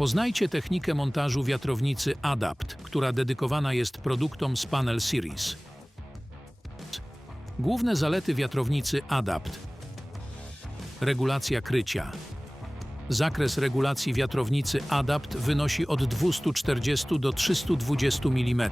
Poznajcie technikę montażu wiatrownicy ADAPT, która dedykowana jest produktom z Panel Series. Główne zalety wiatrownicy ADAPT. Regulacja krycia. Zakres regulacji wiatrownicy ADAPT wynosi od 240 do 320 mm.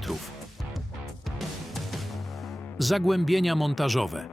Zagłębienia montażowe.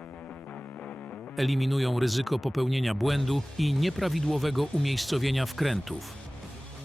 Eliminują ryzyko popełnienia błędu i nieprawidłowego umiejscowienia wkrętów.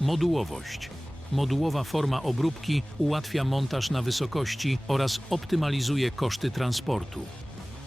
Modułowość. Modułowa forma obróbki ułatwia montaż na wysokości oraz optymalizuje koszty transportu.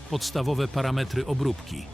Podstawowe parametry obróbki.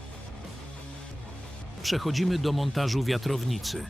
Przechodzimy do montażu wiatrownicy.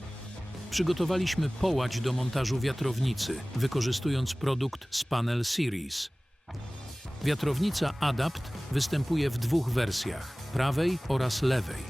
Przygotowaliśmy połać do montażu wiatrownicy, wykorzystując produkt z Panel Series. Wiatrownica ADAPT występuje w dwóch wersjach, prawej oraz lewej.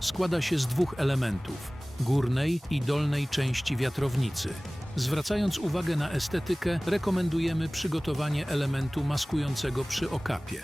Składa się z dwóch elementów, górnej i dolnej części wiatrownicy. Zwracając uwagę na estetykę, rekomendujemy przygotowanie elementu maskującego przy okapie.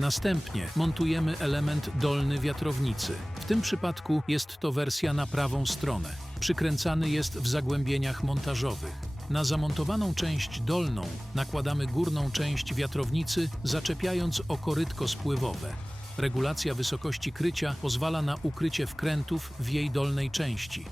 Następnie montujemy element dolny wiatrownicy. W tym przypadku jest to wersja na prawą stronę. Przykręcany jest w zagłębieniach montażowych. Na zamontowaną część dolną nakładamy górną część wiatrownicy, zaczepiając o korytko spływowe. Regulacja wysokości krycia pozwala na ukrycie wkrętów w jej dolnej części.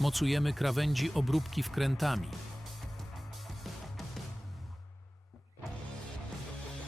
Mocujemy krawędzi obróbki wkrętami.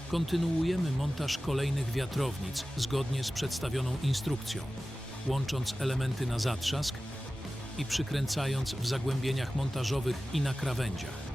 Kontynuujemy montaż kolejnych wiatrownic zgodnie z przedstawioną instrukcją, łącząc elementy na zatrzask i przykręcając w zagłębieniach montażowych i na krawędziach.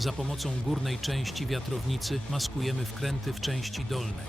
Za pomocą górnej części wiatrownicy maskujemy wkręty w części dolnej.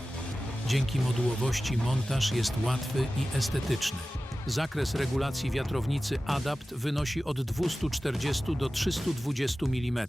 Dzięki modułowości montaż jest łatwy i estetyczny. Zakres regulacji wiatrownicy ADAPT wynosi od 240 do 320 mm.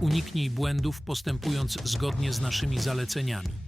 Uniknij błędów postępując zgodnie z naszymi zaleceniami.